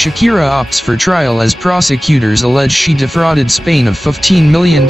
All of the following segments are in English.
Shakira opts for trial as prosecutors allege she defrauded Spain of $15 million.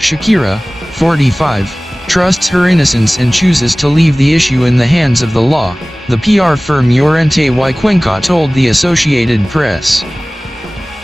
Shakira, 45, trusts her innocence and chooses to leave the issue in the hands of the law, the PR firm Llorente y Cuenca told the Associated Press.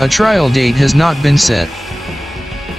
A trial date has not been set.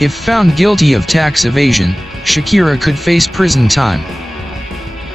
If found guilty of tax evasion, Shakira could face prison time.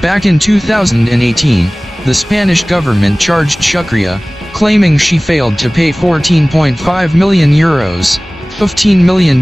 Back in 2018, the Spanish government charged Shakira, claiming she failed to pay 14.5 million euros, $15 million,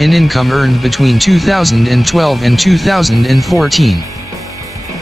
in income earned between 2012 and 2014.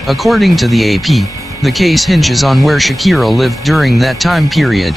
According to the AP, the case hinges on where Shakira lived during that time period.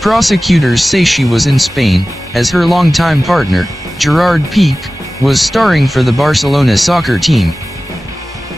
Prosecutors say she was in Spain, as her longtime partner, Gerard Piqué, was starring for the Barcelona soccer team.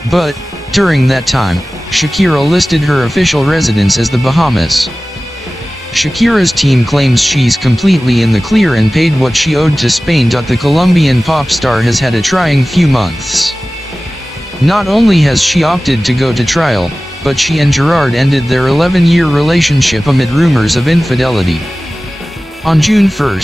But, during that time, Shakira listed her official residence as the Bahamas. Shakira's team claims she's completely in the clear and paid what she owed to Spain. The Colombian pop star has had a trying few months. Not only has she opted to go to trial, but she and Gerard ended their 11-year relationship amid rumors of infidelity. On June 1,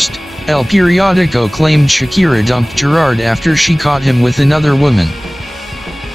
El Periodico claimed Shakira dumped Gerard after she caught him with another woman.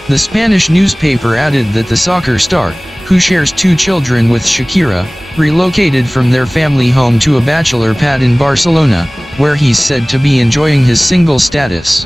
The Spanish newspaper added that the soccer star, who shares two children with Shakira, relocated from their family home to a bachelor pad in Barcelona, where he's said to be enjoying his single status.